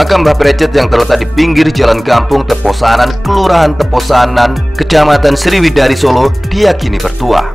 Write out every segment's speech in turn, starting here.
Makam Mbah Precet yang terletak di pinggir jalan kampung Teposanan, Kelurahan Teposanan, Kecamatan Sriwidari Solo, diyakini bertuah.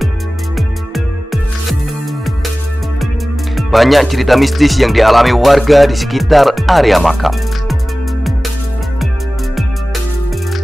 Banyak cerita mistis yang dialami warga di sekitar area makam.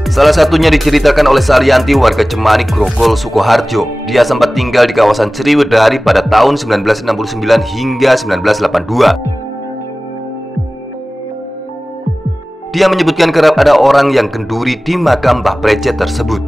Salah satunya diceritakan oleh Saryanti warga Cemanik Grogol Sukoharjo. Dia sempat tinggal di kawasan Sriwedari pada tahun 1969 hingga 1982. Dia menyebutkan kerap ada orang yang kenduri di makam Mbah Precet tersebut.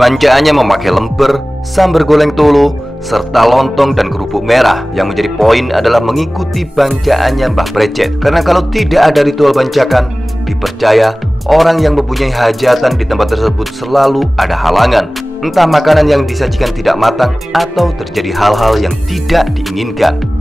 Bancaannya memakai lemper, sambar goleng tolo, serta lontong dan kerupuk merah. Yang menjadi poin adalah mengikuti bancaannya Mbah Precet. Karena kalau tidak ada ritual bancakan, dipercaya orang yang mempunyai hajatan di tempat tersebut selalu ada halangan. Entah makanan yang disajikan tidak matang atau terjadi hal-hal yang tidak diinginkan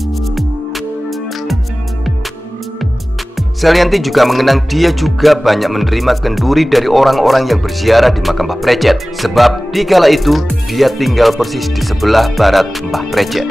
Selianti juga mengenang dia juga banyak menerima kenduri dari orang-orang yang berziarah di makam Mbah Precet. Sebab di kala itu dia tinggal persis di sebelah barat Mbah Precet.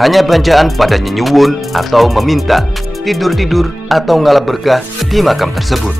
Hanya bancaan pada nyenyuwun atau meminta Tidur-tidur atau ngalap berkah di makam tersebut.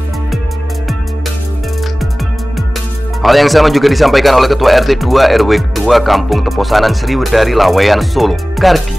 Hal yang sama juga disampaikan oleh Ketua RT 2 RW 2 Kampung Teposanan Sriwedari Laweyan Solo, Kardi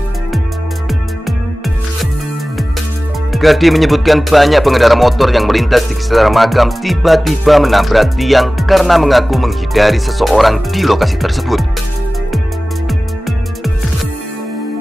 Gardi menyebutkan banyak pengendara motor yang melintas di sekitar makam tiba-tiba menabrak tiang karena mengaku menghindari seseorang di lokasi tersebut.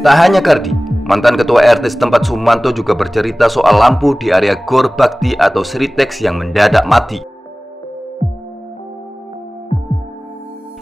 Tak hanya Kardi, mantan ketua RT setempat Sumanto juga bercerita soal lampu di area Gor Bakti atau Sritex yang mendadak mati.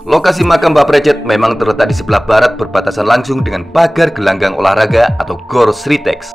Lokasi makam Mbak Precet memang terletak di sebelah barat berbatasan langsung dengan pagar gelanggang olahraga atau Gor Sritex.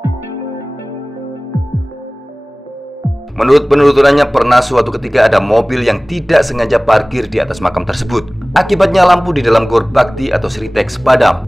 Menurut penuturannya pernah suatu ketika ada mobil yang tidak sengaja parkir di atas makam tersebut. Akibatnya lampu di dalam gor bakti atau Sritex padam.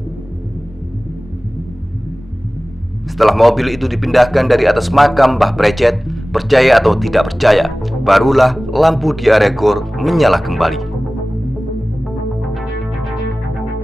Setelah mobil itu dipindahkan dari atas makam Mbah Precet, percaya atau tidak percaya, barulah lampu di area gor menyala kembali.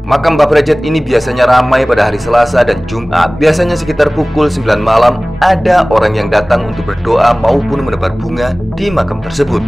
Makam Mbah Precet ini biasanya ramai pada hari Selasa dan Jumat. Biasanya sekitar pukul 9 malam Ada orang yang datang untuk berdoa maupun menebar bunga di makam tersebut.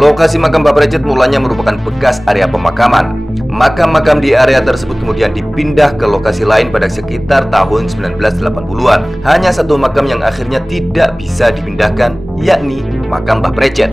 Lokasi makam Mbah Precet mulanya merupakan bekas area pemakaman. Makam-makam di area tersebut kemudian dipindah ke lokasi lain pada sekitar tahun 1980-an Hanya satu makam yang akhirnya tidak bisa dipindahkan yakni makam Mbah Precet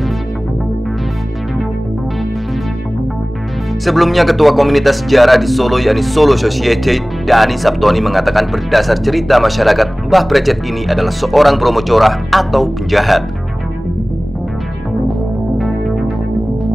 Sebelumnya Ketua Komunitas Sejarah di Solo yakni Solo Society Dani Sabtoni mengatakan berdasar cerita masyarakat Mbah Precet ini adalah seorang promocorah atau penjahat.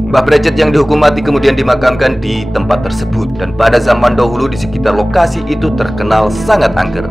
Mbah Precet yang dihukum mati kemudian dimakamkan di tempat tersebut Dan pada zaman dahulu di sekitar lokasi itu terkenal sangat angker.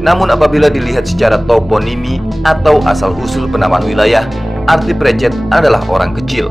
Namun apabila dilihat secara toponimi atau asal-usul penamaan wilayah arti Precet adalah orang kecil.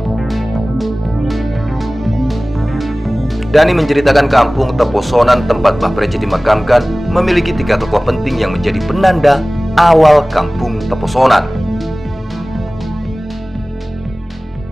Dani menceritakan kampung Teposonan tempat Mbah Precet dimakamkan memiliki tiga tokoh penting yang menjadi penanda awal kampung Teposonan.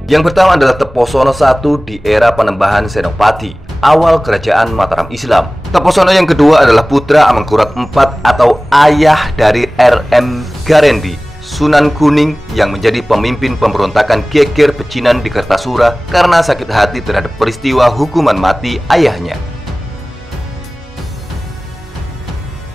Yang pertama adalah Teposono I di era Panembahan Senopati, awal kerajaan Mataram Islam. Teposono yang kedua adalah putra Amangkurat IV atau ayah dari RM Garendi Sunan Kuning yang menjadi pemimpin pemberontakan geger pecinan di Kertasura karena sakit hati terhadap peristiwa hukuman mati ayahnya.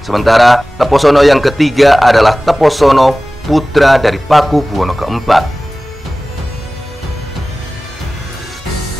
Sementara Teposono yang ketiga adalah Teposono putra dari Paku Buwono keempat.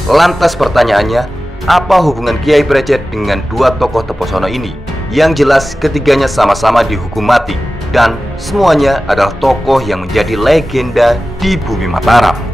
Lantas pertanyaannya, apa hubungan Kiai Precet dengan dua tokoh Teposono ini? Yang jelas ketiganya sama-sama dihukum mati dan semuanya adalah tokoh yang menjadi legenda di bumi Mataram.